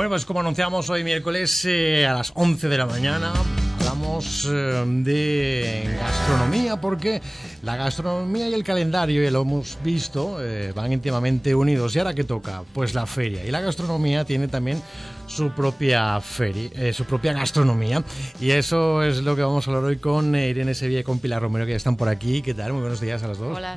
Bueno, pues como anunciamos hoy miércoles eh, a las 11 de la mañana, hablamos eh, de gastronomía porque la gastronomía y el calendario, ya lo hemos visto, eh, van íntimamente unidos. ¿Y ahora qué toca? Pues la feria. Y la gastronomía tiene también su propia feria, eh, su propia gastronomía. Y eso es lo que vamos a hablar hoy con eh, Irene Sevilla y con Pilar Romero, que ya están por aquí. ¿Qué tal? Muy buenos días a las dos. Hola,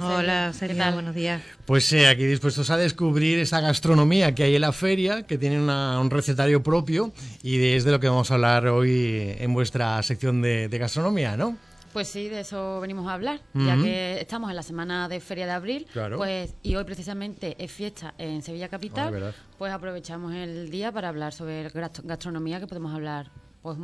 Hola, ¿qué Sergio, tal? buenos días. Pues eh, aquí dispuestos a descubrir esa gastronomía que hay en la feria, que tiene una- un recetario propio y es de lo que vamos a hablar hoy en vuestra sección de, de gastronomía, ¿no? Pues sí, de eso venimos a hablar, ya que estamos en la semana de Feria de Abril, Claro. pues y hoy precisamente es fiesta en Sevilla Ah, Capital, verdad. pues aprovechamos el día para hablar sobre gastro- gastronomía, que podemos hablar pues un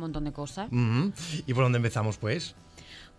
montón de cosas. ¿Y por dónde empezamos, pues?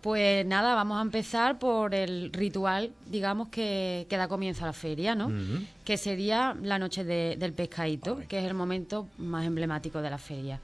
Pues nada, vamos a empezar por el ritual, digamos, que, que da comienzo a la feria, ¿no? Que sería la noche de- del pescadito, Ay. que es el momento más emblemático de la feria.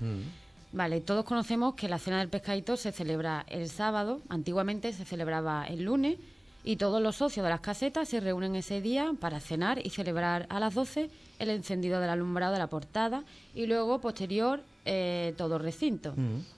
Vale, todos conocemos que la cena del pescadito se celebra el sábado, antiguamente se celebraba el lunes, y todos los socios de las casetas se reúnen ese día para cenar y celebrar a las 12 el encendido del alumbrado de la portada y luego, posterior, eh, todo el recinto,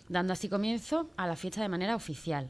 dando así comienzo a la fiesta de manera oficial.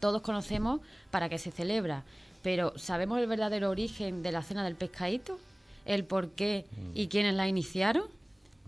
Todos conocemos para qué se celebra, pero ¿sabemos el verdadero origen de la cena del pescadito? ¿El por qué y quiénes la iniciaron?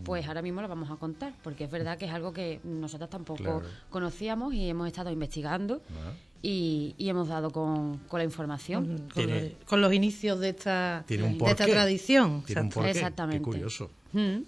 Pues ahora mismo lo vamos a contar, porque es verdad que es algo que nosotros tampoco Claro. conocíamos y hemos estado investigando Ah. y, y hemos dado con, con la información. Con, los, con los inicios de esta, Tiene un de esta tradición. Tiene un. Exactamente. Qué curioso. Mm.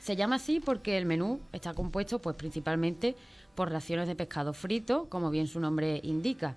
Se llama así porque el menú está compuesto pues principalmente por raciones de pescado frito, como bien su nombre indica.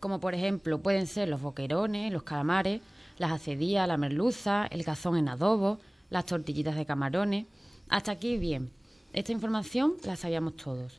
Como por ejemplo pueden ser los boquerones, los calamares, las acedías, la merluza, el cazón en adobo, las tortillitas de camarones. Hasta aquí bien. Esta información la sabíamos todos.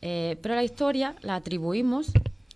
Eh, pero la historia la atribuimos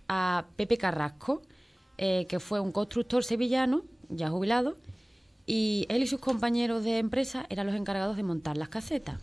a Pepe Carrasco, eh, que fue un constructor sevillano, ya jubilado, y él y sus compañeros de empresa eran los encargados de montar las casetas.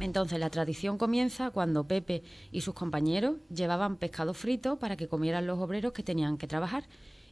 Entonces la tradición comienza cuando Pepe y sus compañeros llevaban pescado frito para que comieran los obreros que tenían que trabajar,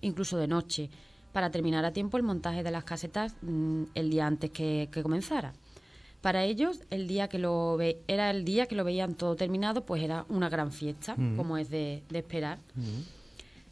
incluso de noche, para terminar a tiempo el montaje de las casetas mm, el día antes que, que comenzara. Para ellos, el día que lo ve- era el día que lo veían todo terminado, pues era una gran fiesta, como es de, de esperar.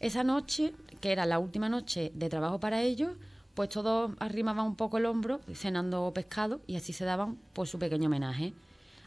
Esa noche, que era la última noche de trabajo para ellos, pues todos arrimaban un poco el hombro cenando pescado y así se daban pues su pequeño homenaje.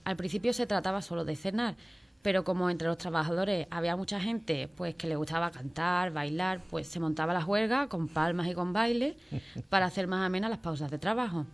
Al principio se trataba solo de cenar, pero como entre los trabajadores había mucha gente pues que le gustaba cantar, bailar, pues se montaba la juerga con palmas y con baile para hacer más amenas las pausas de trabajo.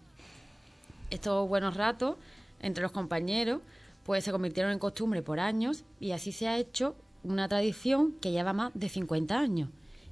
Estos buenos ratos entre los compañeros pues se convirtieron en costumbre por años y así se ha hecho una tradición que lleva más de 50 años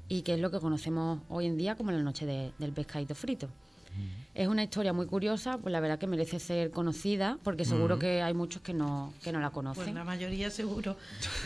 y que es lo que conocemos hoy en día como la noche de- del pescadito frito. Es una historia muy curiosa, pues la verdad que merece ser conocida porque seguro que hay muchos que no, que no la Pues conocen. la mayoría seguro.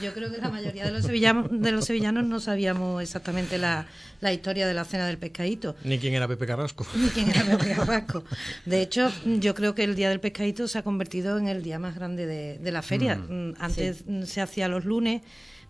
Yo creo que la mayoría de los sevillanos, de los sevillanos no sabíamos exactamente la, la historia de la cena del pescadito. Ni quién era Pepe Carrasco. Ni quién era Pepe Carrasco. De hecho, yo creo que el Día del Pescadito se ha convertido en el día más grande de, de la feria. Mm, Antes mm, se hacía los lunes,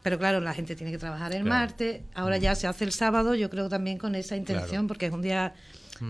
pero claro, la gente tiene que trabajar el Claro. martes. Ahora ya se hace el sábado, yo creo también con esa intención, Claro. porque es un día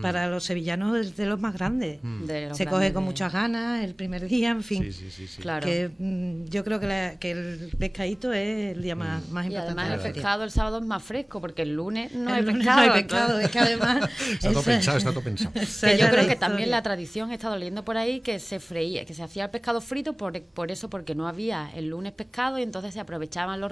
para los sevillanos es de los más grandes. De los Se coge con de- muchas ganas el primer día, en fin. Sí, sí, sí. sí. Claro. Que mm, yo creo que, la- que el pescadito es el día más, más y importante. además de el pescado el sábado es más fresco porque el lunes no hay El lunes pescado. no hay pescado, es que además... Está todo pensado, está todo pensado. Que yo creo que también la tradición he estado leyendo por ahí que se freía, que se hacía el pescado frito por, por eso, porque no había el lunes pescado y entonces se aprovechaban los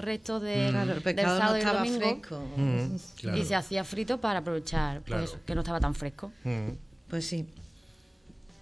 restos de, Claro, el del pescado no sábado y el estaba domingo fresco. Mm, claro. y se hacía frito para aprovechar pues, Claro. que no estaba tan fresco. Mm. Pues sí.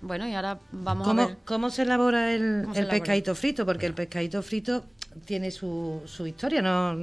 Bueno, y ahora vamos a ¿Cómo, ver. cómo se elabora el, pescadito frito? Porque el pescadito frito tiene su, su historia. no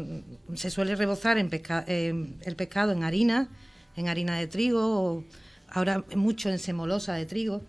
Se suele rebozar en pesca- el pescado en harina, en harina de trigo, o ahora mucho en semolosa de trigo,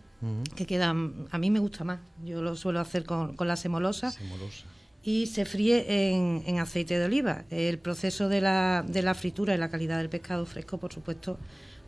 que queda, a mí me gusta más. Yo lo suelo hacer con, con la semolosa. Semolosa. y se fríe en, en aceite de oliva. El proceso de la, de la fritura y la calidad del pescado fresco, por supuesto,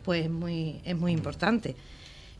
pues es muy, es muy importante.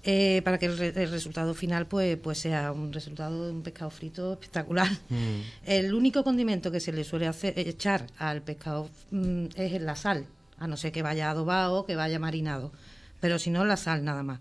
Eh, para que el, re- el resultado final pues, pues sea un resultado de un pescado frito espectacular. El único condimento que se le suele hacer, echar al pescado mm, es la sal, a no ser que vaya adobado o que vaya marinado, pero si no la sal nada más.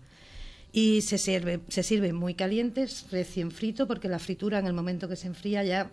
y se sirve, se sirve muy caliente, recién frito, porque la fritura en el momento que se enfría ya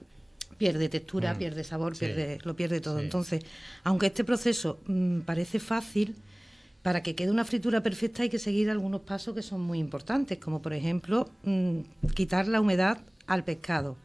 pierde textura, Mm. pierde sabor, Sí. pierde, lo pierde todo. Sí. Entonces, aunque este proceso mm, parece fácil, para que quede una fritura perfecta hay que seguir algunos pasos que son muy importantes, como por ejemplo mm, quitar la humedad al pescado,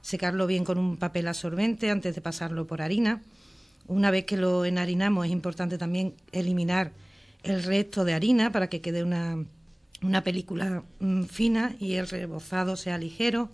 secarlo bien con un papel absorbente antes de pasarlo por harina. Una vez que lo enharinamos es importante también eliminar el resto de harina para que quede una, una película mm, fina y el rebozado sea ligero.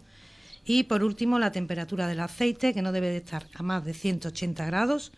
Y por último, la temperatura del aceite, que no debe de estar a más de 180 grados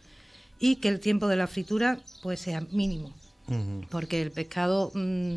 y que el tiempo de la fritura pues sea mínimo, Porque el pescado, mm,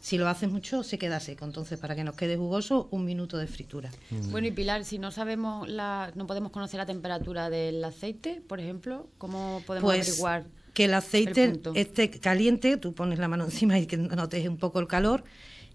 si lo haces mucho, se queda seco. Entonces, para que nos quede jugoso, un minuto de fritura. Bueno, y Pilar, si no sabemos, la, no podemos conocer la temperatura del aceite, por ejemplo, ¿cómo podemos Pues averiguar? que el aceite el esté caliente, tú pones la mano encima y que notes un poco el calor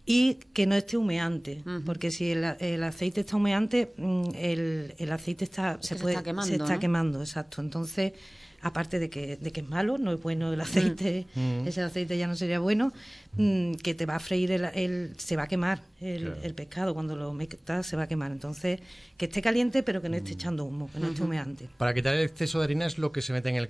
y que no esté humeante, porque si el, el aceite está humeante, mm, el, el aceite está Es se que se puede está quemando, se está ¿no? quemando, exacto. Entonces, aparte de que, de que es malo, no es bueno el aceite, Mm. ese aceite ya no sería bueno, mm, que te va a freír el, el- se va a quemar el, Claro. el pescado cuando lo metas se va a quemar. Entonces, que esté caliente pero que no Mm. esté echando humo, que no esté humeante. Para quitar el exceso de harina es lo que se mete en el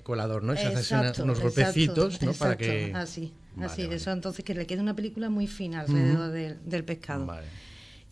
colador, ¿no? Se hace Exacto, unos exacto, golpecitos, ¿no? Para que... Así, Vale, así. vale. Eso entonces que le quede una película muy fina alrededor del, del pescado. Vale.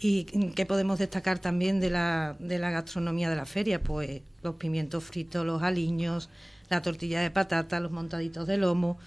¿Y qué podemos destacar también de la, de la gastronomía de la feria? Pues los pimientos fritos, los aliños, la tortilla de patata, los montaditos de lomo.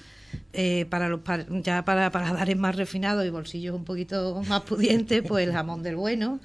Eh, para los ya para paladares más refinados y bolsillos un poquito más pudientes, pues el jamón del bueno,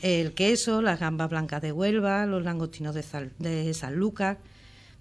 el queso, las gambas blancas de Huelva, los langostinos de, Sal- de San Lucas.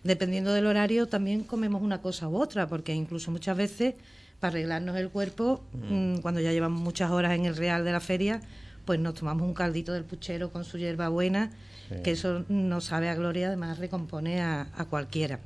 Dependiendo del horario, también comemos una cosa u otra, porque incluso muchas veces, para arreglarnos el cuerpo, mm, cuando ya llevamos muchas horas en el real de la feria, pues nos tomamos un caldito del puchero con su hierba buena, Sí. que eso nos sabe a gloria, además recompone a, a cualquiera.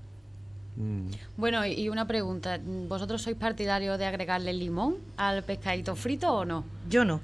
Mm. Bueno, y y una pregunta, ¿vosotros sois partidarios de agregarle limón al pescadito frito o no? Yo no.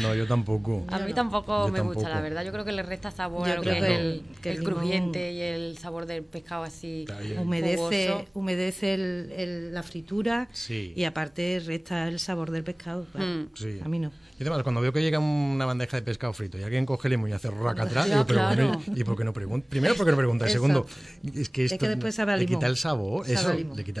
No, yo tampoco. A Yo mí tampoco Yo me gusta, la verdad. Yo creo que le resta sabor Yo a lo creo que, que es el- el, que el el limón- crujiente y el sabor del pescado así. Yo- Humedece, jugoso. humedece el- el- la fritura Sí. y aparte resta el sabor del pescado. Mm. Sí. A mí no. Y además, cuando veo que llega una bandeja de pescado frito y alguien coge limón y hace raca atrás, digo, pero claro. bueno, ¿y por qué no pregunta? Primero, porque no pregunta. Y segundo, es que Es esto que después sabe a le quita el sabor. Sabe a Eso, limón. le quita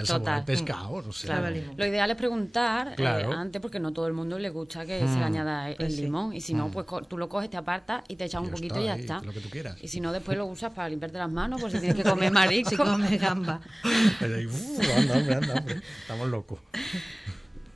el sabor Total. al pescado. Sabe a limón. Lo ideal es preguntar eh, Claro. antes porque no todo el mundo le gusta que se le añada el, Pues sí. limón. Y si no, pues co- tú lo coges, te apartas y te echas Y un poquito está, y ya ahí, está. lo que tú quieras. Y si no, después lo usas para limpiarte las manos por si tienes que comer marisco. Si come gamba. Uf, anda, hombre, anda, hombre. Estamos locos.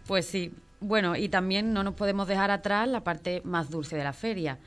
Pues sí. Bueno, y también no nos podemos dejar atrás la parte más dulce de la feria,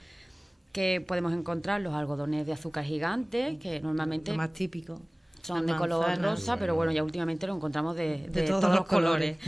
que podemos encontrar los algodones de azúcar gigantes, que normalmente Lo más típico. Son de color rosa, pero bueno, ya últimamente lo encontramos de, de todos todos, los los colores.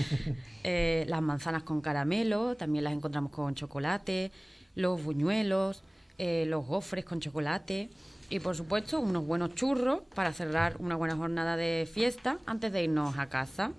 Eh, las manzanas con caramelo, también las encontramos con chocolate, los buñuelos, eh, los gofres con chocolate y por supuesto unos buenos churros para cerrar una buena jornada de fiesta antes de irnos a casa.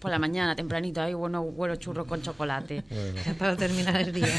Por la mañana, tempranito, hay buenos, buenos churros con chocolate. Para terminar el día.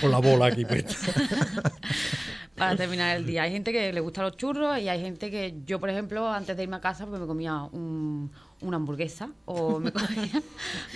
Con la bola aquí puesta. para terminar el día. Hay gente que le gusta los churros y hay gente que yo, por ejemplo, antes de irme a casa, pues me comía un- una hamburguesa o me comía,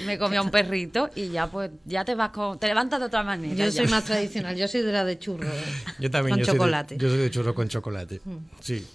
me comía un perrito y ya pues ya te vas con, te levantas de otra manera. Yo ya. soy más tradicional, yo soy de la de churro. Yo también. Con yo soy de- chocolate. Mm. yo soy de churro con chocolate. Sí.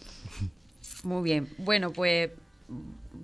Muy bien. Bueno, pues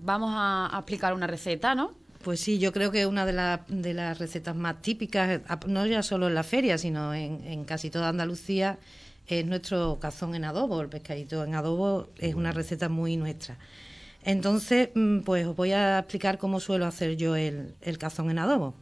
vamos a, a explicar una receta, ¿no? Pues sí, yo creo que una de, la- de las recetas más típicas, a- no ya solo en la feria, sino en, en casi toda Andalucía, es nuestro cazón en adobo. El pescadito en adobo es una receta muy nuestra. Entonces, mm, pues os voy a explicar cómo suelo hacer yo el, el cazón en adobo.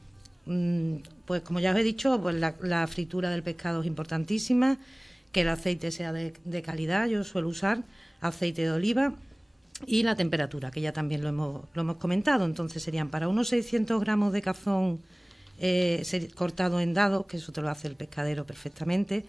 Mm, Pues como ya os he dicho, pues la, la fritura del pescado es importantísima, que el aceite sea de, de calidad, yo suelo usar aceite de oliva y la temperatura, que ya también lo hemos, lo hemos comentado. Entonces serían para unos 600 gramos de cazón eh, cortado en dados, que eso te lo hace el pescadero perfectamente,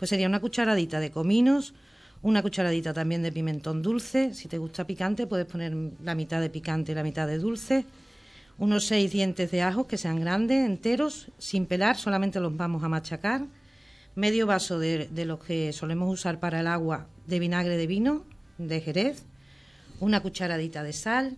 pues sería una cucharadita de cominos, una cucharadita también de pimentón dulce. Si te gusta picante, puedes poner la mitad de picante y la mitad de dulce. Unos seis dientes de ajo que sean grandes, enteros, sin pelar, solamente los vamos a machacar. Medio vaso de, de los que solemos usar para el agua de vinagre de vino, de Jerez. Una cucharadita de sal.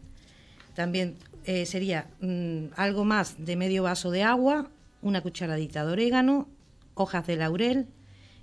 También eh, sería mm, algo más de medio vaso de agua, una cucharadita de orégano, hojas de laurel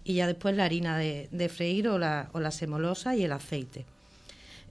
y ya después la harina de, freír o la, o la, semolosa y el aceite.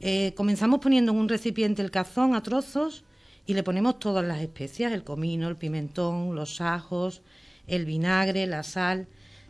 Eh, comenzamos poniendo en un recipiente el cazón a trozos y le ponemos todas las especias, el comino, el pimentón, los ajos, el vinagre, la sal.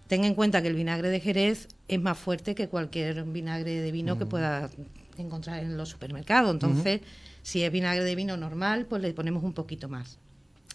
Ten en cuenta que el vinagre de Jerez es más fuerte que cualquier vinagre de vino que mm. pueda encontrar en los supermercados. Entonces, si es vinagre de vino normal, pues le ponemos un poquito más.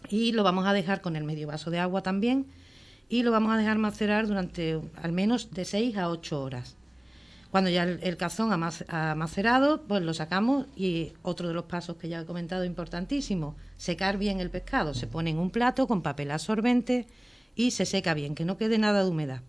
Y lo vamos a dejar con el medio vaso de agua también y lo vamos a dejar macerar durante al menos de 6 a 8 horas. Cuando ya el, cazón ha, macerado, pues lo sacamos y otro de los pasos que ya he comentado importantísimo, secar bien el pescado. Se pone en un plato con papel absorbente y se seca bien, que no quede nada de humedad.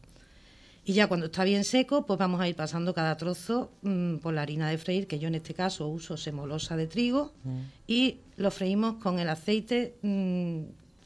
Y ya cuando está bien seco, pues vamos a ir pasando cada trozo mm, por la harina de freír, que yo en este caso uso semolosa de trigo, mm. y lo freímos con el aceite, mm,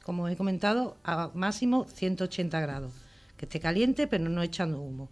como he comentado, a máximo 180 grados, que esté caliente pero no echando humo.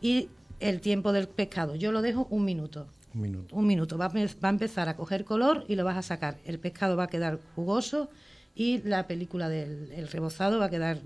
Y el tiempo del pescado, yo lo dejo un minuto. Un minuto. Un minuto. Va a, empezar a coger color y lo vas a sacar. El pescado va a quedar jugoso y la película del rebozado va a quedar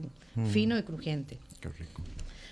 fino y crujiente. Qué rico.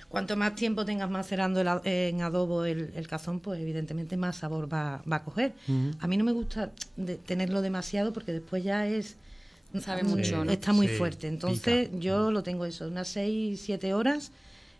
Cuanto más tiempo tengas macerando en adobo el, cazón, pues evidentemente más sabor va, a coger. A mí no me gusta tenerlo demasiado porque después ya es... Sabe mucho, Está muy fuerte. Entonces yo lo tengo eso, unas 6, 7 horas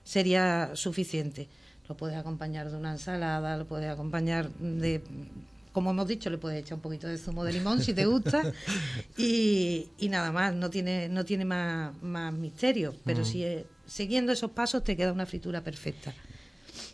sería suficiente. Lo puedes acompañar de una ensalada, lo puedes acompañar de como hemos dicho, le puedes echar un poquito de zumo de limón si te gusta y, nada más, no tiene, no tiene más, más misterio, pero si siguiendo esos pasos te queda una fritura perfecta.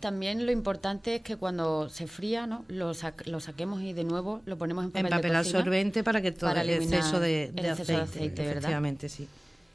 También lo importante es que cuando se fría, ¿no? lo, lo saquemos y de nuevo lo ponemos en papel, en papel absorbente para que todo el exceso de, aceite, efectivamente, sí.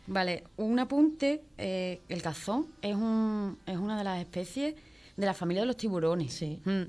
Vale, un apunte, eh, el cazón es, un, es una de las especies de la familia de los tiburones. Sí. Mm.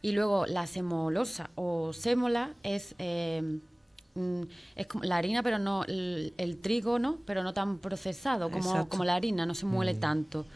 Y luego la semolosa o sémola es, eh, mm, es como la harina, pero no el, trigo, ¿no? Pero no tan procesado como, como la harina, no se muele mm. tanto.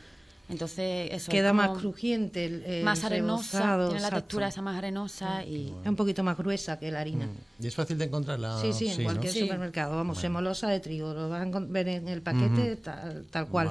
Entonces, eso queda más crujiente, más arenosa, tiene la textura esa más arenosa mm. y es un poquito más gruesa que la harina. Y es fácil de encontrarla. Sí, sí, en cualquier supermercado. Vamos, semolosa de trigo, lo vas a ver en el paquete tal, cual.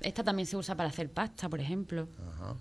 Esta también se usa para hacer pasta, por ejemplo. Ajá.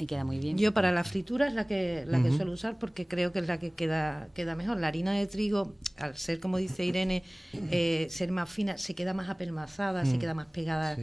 Y queda muy bien. Yo para la fritura es la que la que suelo usar porque creo que es la que queda queda mejor. La harina de trigo, al ser como dice Irene, eh, ser más fina, se queda más apelmazada, se mm. queda más pegada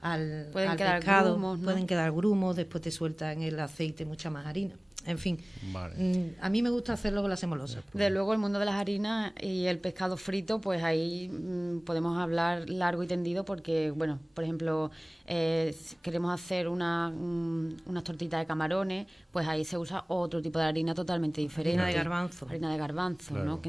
al, pueden quedar Grumos, Pueden quedar grumos, después te suelta en el aceite mucha más harina en fin. Mm, a mí me gusta hacerlo con la semolosa. De luego el mundo de las harinas y el pescado frito, pues ahí mm, podemos hablar largo y tendido porque, bueno, por ejemplo, eh, queremos hacer una, mm, unas tortitas de camarones, pues ahí se usa otro tipo de harina totalmente diferente. Harina de garbanzo. Harina de garbanzo, ¿no? Que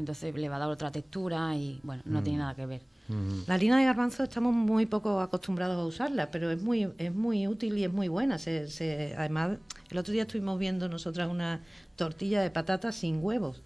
entonces le va a dar otra textura y, bueno, no tiene nada que ver. La harina de garbanzo estamos muy poco acostumbrados a usarla, pero es muy es muy útil y es muy buena. Se, además, el otro día estuvimos viendo nosotras una tortilla de patatas sin huevos.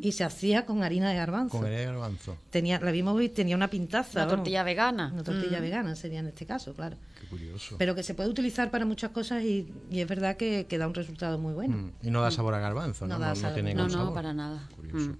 Y se hacía con harina de garbanzo. Con harina de garbanzo. Tenía, la vimos y tenía una pintaza. Una tortilla vegana. Una tortilla mm. vegana sería en este caso, claro. Qué curioso. Pero que se puede utilizar para muchas cosas y, es verdad que, da un resultado muy bueno. Mm. Y no da sabor a garbanzo, ¿no? No, no, tiene no, no, para nada. Curioso.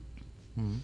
Mm.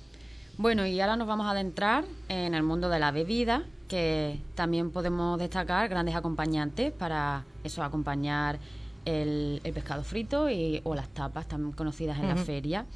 Bueno, y ahora nos vamos a adentrar en el mundo de la bebida, que también podemos destacar grandes acompañantes para eso, acompañar el, pescado frito y, o las tapas también conocidas en la feria.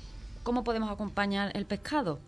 ¿Cómo podemos acompañar el pescado?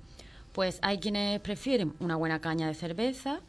Pues hay quienes prefieren una buena caña de cerveza,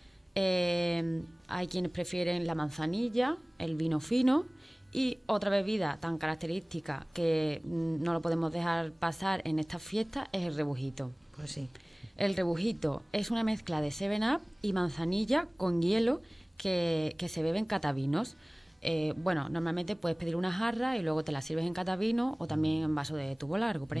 eh, hay quienes prefieren la manzanilla, el vino fino y otra bebida tan característica que mm, no lo podemos dejar pasar en esta fiesta es el rebujito. Pues sí. El rebujito es una mezcla de 7-Up y manzanilla con hielo que, se bebe en catavinos. Eh, bueno, normalmente puedes pedir una jarra y luego te la sirves en catavino o también en vaso de tubo largo, por mm.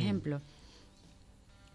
ejemplo.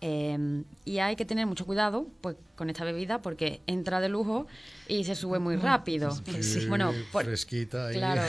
Eh, y hay que tener mucho cuidado pues con esta bebida porque entra de lujo y se sube muy rápido. Sí, bueno, fresquita. Claro.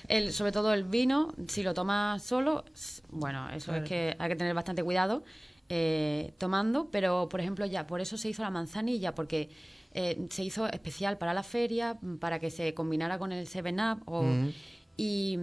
el, sobre todo el vino, si lo tomas solo, bueno, eso es que hay que tener bastante cuidado eh, tomando, pero por ejemplo ya por eso se hizo la manzanilla, porque eh, se hizo especial para la feria, para que se combinara con el 7-Up mm. y,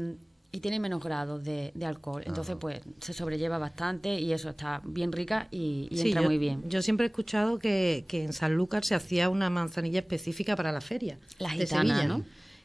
y tiene menos grados de, alcohol. Entonces, pues se sobrelleva bastante y eso está bien rica y, entra muy bien. Yo siempre he escuchado que, que en Sanlúcar se hacía una manzanilla específica para la feria. La gitana, ¿no?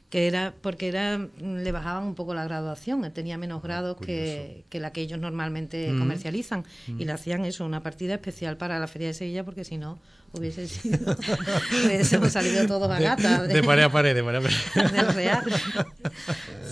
Que era porque era le bajaban un poco la graduación, tenía menos grados que, que, la que ellos normalmente mm. comercializan y le hacían eso, una partida especial para la Feria de Sevilla porque si no hubiese sido hubiésemos salido todos a gata. De, pared a pared, de pared Del real.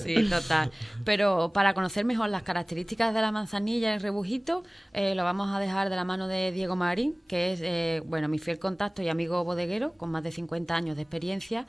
Sí, total. Pero para conocer mejor las características de la manzanilla y el rebujito, eh, lo vamos a dejar de la mano de Diego Marín, que es eh, bueno mi fiel contacto y amigo bodeguero con más de 50 años de experiencia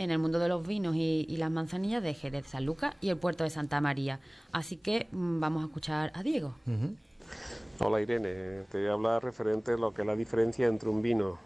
en el mundo de los vinos y, las manzanillas de Jerez, San Lucas y el puerto de Santa María. Así que mm, vamos a escuchar a Diego. Hola Irene, te voy a hablar referente a lo que es la diferencia entre un vino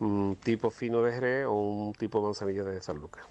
un tipo fino de Jerez o un tipo manzanilla de San Lucas.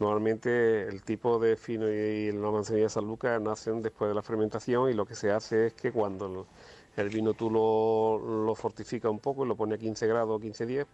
Normalmente el tipo de fino y la manzanilla de San Lucas nacen después de la fermentación y lo que se hace es que cuando el, vino tú lo, lo fortificas un poco y lo pones a 15 grados o 15-10,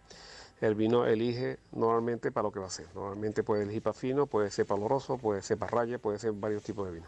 el vino elige normalmente para lo que va a ser. Normalmente puede elegir para fino, puede ser para oloroso, puede ser para raya, puede ser varios tipos de vino.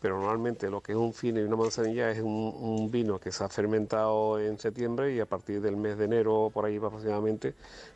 Pero normalmente lo que es un fino y una manzanilla es un, vino que se ha fermentado en septiembre y a partir del mes de enero, por ahí aproximadamente,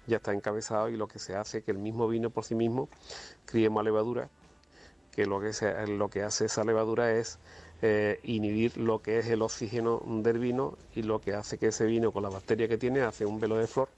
ya está encabezado y lo que se hace es que el mismo vino por sí mismo críe más levadura, que lo que, lo que hace esa levadura es eh, inhibir lo que es el oxígeno del vino y lo que hace que ese vino con la bacteria que tiene hace un velo de flor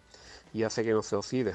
y hace que no se oxide.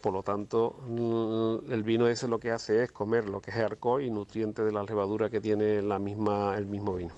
Por lo tanto, el vino ese lo que hace es comer lo que es alcohol y nutriente de la levadura que tiene la misma, el mismo vino.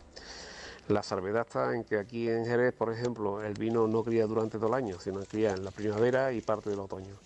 La salvedad está en que aquí en Jerez, por ejemplo, el vino no cría durante todo el año, sino cría en la primavera y parte del otoño.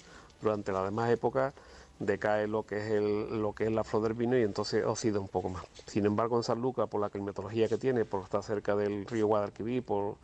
Durante las demás épocas decae lo que es lo que es la flor del vino y entonces oxida un poco más. Sin embargo, en San Lucas, por la climatología que tiene, por estar cerca del río Guadalquivir, por,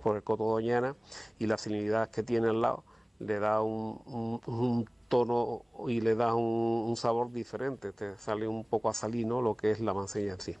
por el Coto Doñana y la salinidad que tiene al lado, le da un, tono y le da un, sabor diferente, te sale un poco a salino lo que es la manzanilla en sí.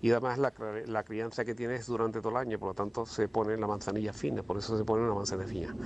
Y además la, crianza que tiene es durante todo el año, por lo tanto se pone la manzanilla fina, por eso se pone una manzanilla fina.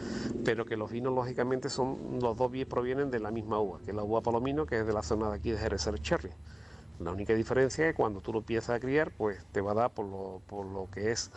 Pero que los vinos lógicamente son, los dos provienen de la misma uva, que es la uva palomino, que es de la zona de aquí de Jerez Cherry. La única diferencia es que cuando tú lo empiezas a criar, pues te va a dar por lo, por lo que es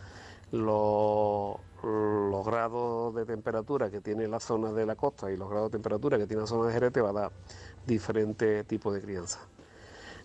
lo, los grados de temperatura que tiene la zona de la costa y los grados de temperatura que tiene la zona de Jerez va a dar diferentes tipos de crianza.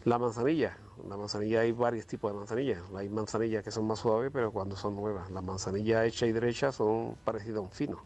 La manzanilla, la manzanilla hay varios tipos de manzanillas. Hay manzanillas que son más suaves, pero cuando son nuevas. Las manzanillas hechas y derechas son parecidas a un fino.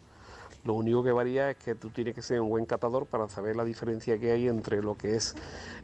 Lo único que varía es que tú tienes que ser un buen catador para saber la diferencia que hay entre lo que es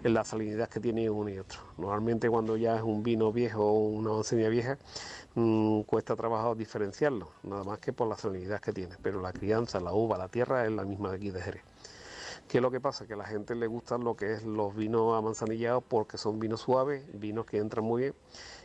la salinidad que tiene uno y otro. Normalmente cuando ya es un vino viejo o una manzanilla vieja, Mm, cuesta trabajo diferenciarlo, nada más que por la salinidad que tiene, pero la crianza, la uva, la tierra es la misma de aquí de Jerez. ¿Qué es lo que pasa? Que a la gente le gustan lo que es los vinos amanzanillados porque son vinos suaves, vinos que entran muy bien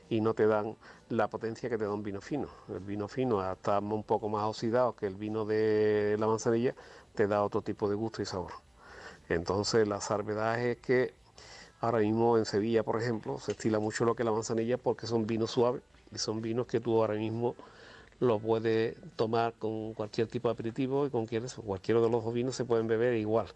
y no te dan la potencia que te da un vino fino. El vino fino está un poco más oxidado que el vino de la manzanilla, te da otro tipo de gusto y sabor. Entonces la salvedad es que ahora mismo en Sevilla, por ejemplo, se estila mucho lo que es la manzanilla porque son vinos suaves y son vinos que tú ahora mismo los puedes tomar con cualquier tipo de aperitivo y con cualquiera de los dos vinos se pueden beber igual.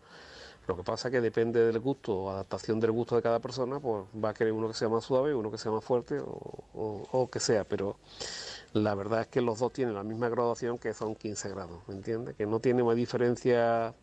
Lo que pasa es que depende del gusto o adaptación del gusto de cada persona, pues va a querer uno que sea más suave, uno que sea más fuerte o, que sea, pero la verdad es que los dos tienen la misma graduación que son 15 grados, ¿me entiendes? Que no tiene una diferencia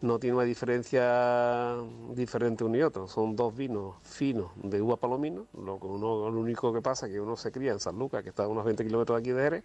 no tiene una diferencia diferente uno y otro. Son dos vinos finos de uva palomino. Lo, uno, lo único que pasa es que uno se cría en San Lucas, que está a unos 20 kilómetros de aquí de Jerez,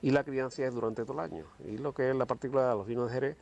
y la crianza es durante todo el año. Y lo que es la particularidad de los vinos de Jerez,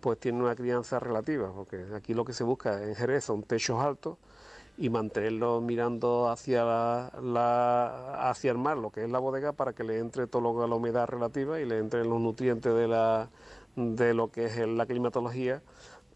pues tiene una crianza relativa, porque aquí lo que se busca en Jerez son techos altos y mantenerlos mirando hacia la, hacia el mar, lo que es la bodega, para que le entre toda la humedad relativa y le entren los nutrientes de la de lo que es la climatología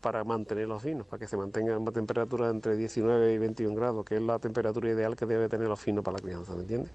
para mantener los vinos, para que se mantengan una temperatura entre 19 y 21 grados, que es la temperatura ideal que debe tener los vinos para la crianza, ¿me entiendes?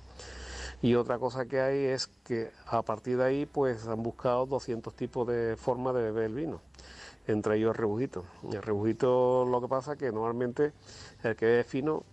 Y otra cosa que hay es que a partir de ahí pues han buscado 200 tipos de formas de beber el vino, entre ellos el rebujito. El rebujito lo que pasa es que normalmente el que es fino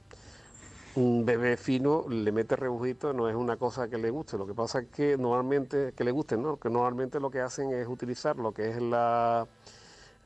un bebé fino le mete rebujito, no es una cosa que le guste. Lo que pasa es que normalmente, que le guste, ¿no? Que normalmente lo que hacen es utilizar lo que es la,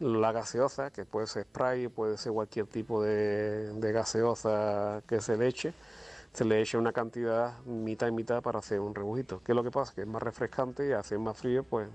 la gaseosa, que puede ser spray, puede ser cualquier tipo de, de gaseosa que se le eche, se le echa una cantidad mitad y mitad para hacer un rebujito. ¿Qué es lo que pasa? Que es más refrescante y hace más frío, pues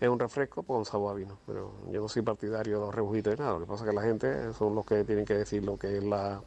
es un refresco con sabor a vino. Pero yo no soy partidario de los rebujitos de nada. Lo que pasa es que la gente son los que tienen que decir lo que es la,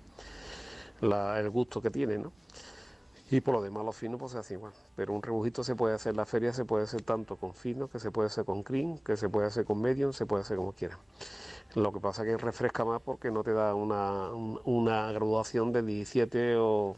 el gusto que tiene, ¿no? Y por lo demás los finos pues se hace igual. Pero un rebujito se puede hacer en la feria, se puede hacer tanto con fino, que se puede hacer con cream, que se puede hacer con medium, se puede hacer como quiera. Lo que pasa es que refresca más porque no te da una, un- una graduación de 17 o,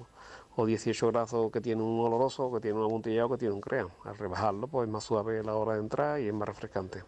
o 18 grados que tiene un oloroso, que tiene un amontillado, que tiene un cream. Al rebajarlo pues es más suave a la hora de entrar y es más refrescante.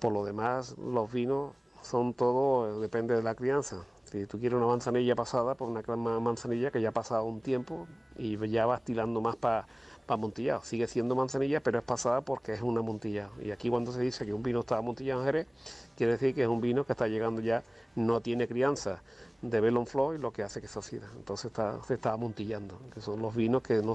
Por lo demás, los vinos son todo, eh, depende de la crianza. Si tú quieres una manzanilla pasada, pues una manzanilla que ya ha pasado un tiempo y ya va estilando más para amontillado. Sigue siendo manzanilla, pero es pasada porque es un amontillado. Y aquí cuando se dice que un vino está amontillado en Jerez, quiere decir que es un vino que está llegando ya, no tiene crianza de Bellon Flow y lo que hace que se oxida. Entonces está, se está amontillando, que son los vinos que no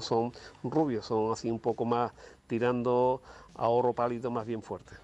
son rubios, son así un poco más tirando a oro pálido más bien fuerte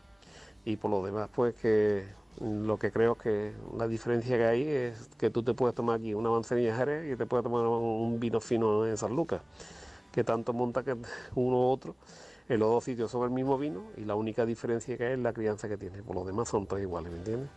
y por lo demás pues que lo que creo que la diferencia que hay es que tú te puedes tomar aquí una manzanilla Jerez y te puedes tomar un vino fino en San Lucas que tanto monta que uno u otro en los dos sitios son el mismo vino y la única diferencia que hay es la crianza que tiene por lo demás son todos iguales ¿me entiendes?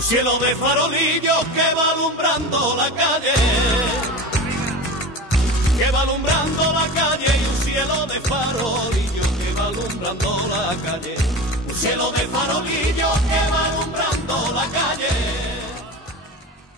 Un cielo de farolillos que va alumbrando la calle. Que va alumbrando la calle y un cielo de farolillos que va alumbrando la calle. Un cielo de farolillos que va alumbrando la calle.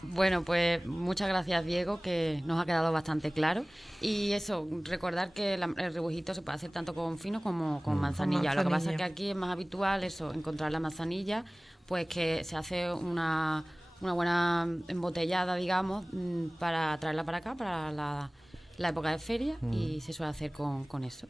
Bueno, pues muchas gracias Diego, que nos ha quedado bastante claro. Y eso, recordar que la- el rebujito se puede hacer tanto con fino como con manzanilla. Lo que pasa es que manzanilla. aquí es más habitual eso, encontrar la manzanilla, pues que se hace una, una buena embotellada, digamos, mm, para traerla para acá, para la, la época de feria, y se suele hacer con, con eso.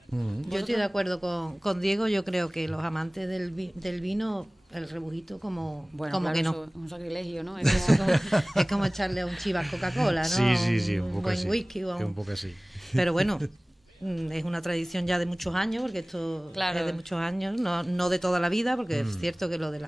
Yo estoy de acuerdo con, con Diego, yo creo que los amantes del, vi- del vino, el rebujito como, Bueno, como claro, que no. es un sacrilegio, ¿no? Es como- como- es como echarle a un chivas Coca-Cola, ¿no? Sí, sí, sí, un un poco buen así. whisky o un- un poco así. Pero bueno, mm, es una tradición ya de muchos años, porque esto Claro. es de muchos años, no, no de toda la vida, porque Mm. es cierto que lo del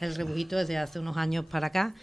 el rebujito es de hace unos años para acá,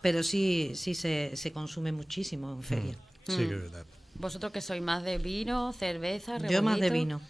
pero sí, sí se, se consume muchísimo en feria. Sí, que es verdad. ¿Vosotros que sois más de vino, cerveza, Yo más de rebujito? vino.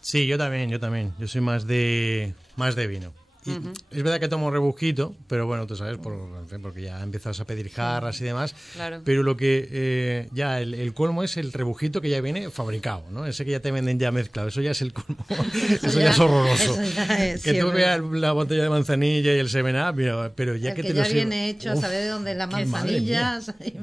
Sí, yo también, yo también. Yo soy más de más de vino. Y Es verdad que tomo rebujito, pero bueno, tú sabes, por, en fin, porque ya empiezas a pedir jarras y demás. Claro. Pero lo que eh, ya el, el colmo es el rebujito que ya viene fabricado, ¿no? Ese que ya te venden ya mezclado. Eso ya es el colmo. Eso, ya, ya- es horroroso. eso ya es, que sí, tú veas la botella de manzanilla y el seven up, pero, pero ya el que, que, te ya lo sirve- viene hecho a Uf, saber de dónde es la madre mía, manzanilla. en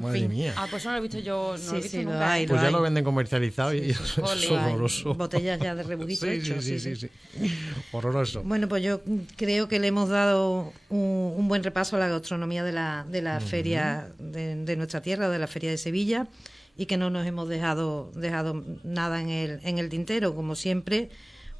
Madre fin. mía. Ah, pues eso no lo he visto yo, no Sí, lo he visto sí, lo nunca. hay, ¿eh? lo Pues ya hay. lo venden comercializado y eso es horroroso. Botellas ya de rebujito Sí, hecho. sí, sí, sí, sí. Horroroso. Bueno, pues yo creo que le hemos dado un, un buen repaso a la gastronomía de la, de la feria de, de nuestra tierra, de la feria de Sevilla, y que no nos hemos dejado, dejado nada en el, en el tintero. Como siempre,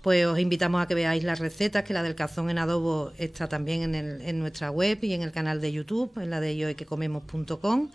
pues os invitamos a que veáis las recetas, que la del cazón en adobo está también en, el, en nuestra web y en el canal de YouTube, en la de yoequecomemos.com.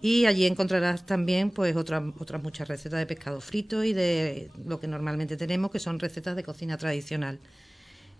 Y allí encontrarás también pues otras otras muchas recetas de pescado frito y de lo que normalmente tenemos, que son recetas de cocina tradicional.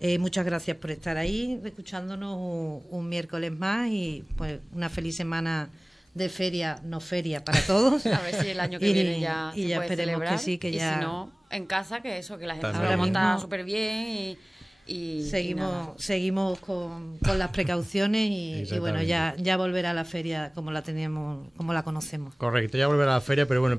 Eh, muchas gracias por estar ahí, escuchándonos un, un miércoles más y pues una feliz semana de feria, no feria para todos. A ver si el año que Y- viene ya y se ya puede esperemos celebrar. que sí, que y ya si no, en casa, que eso, que la gente También. se lo monta súper bien y, y- y nada. seguimos seguimos con, con las precauciones y, y bueno ya ya volverá a la feria como la teníamos como la conocemos. Correcto, ya volverá a la feria, pero bueno, el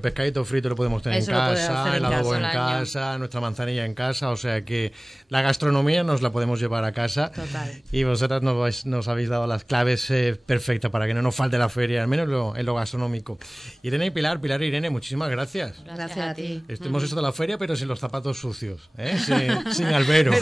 pescadito frito lo podemos tener Eso en casa, el adobo casa. en año. casa, nuestra manzanilla en casa, o sea que la gastronomía nos la podemos llevar a casa. Total. Y vosotras nos, vais- nos habéis dado las claves eh, perfectas para que no nos falte la feria, al menos lo- en lo gastronómico. Irene y Pilar, Pilar e Irene, muchísimas gracias. Gracias a ti. Hemos hecho de la feria, pero sin los zapatos sucios, ¿eh? sin, sin albero.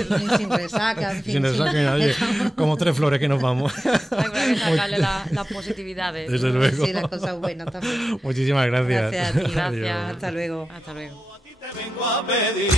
Sin, sin resaca, en fin, Sin resaca nadie. Como tres flores que nos vamos. Habrá que sacarle la- las positividades. Desde luego. Sí, las cosas buenas también. Muchísimas gracias. Gracias a ti. Adiós. Gracias. Hasta luego. Hasta luego. A ti te vengo a pedir.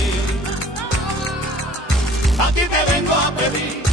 A ti te vengo a pedir,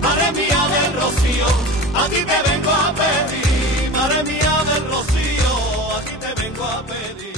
madre mía del rocío. A ti te vengo a pedir, madre mía del rocío. A ti te vengo a pedir.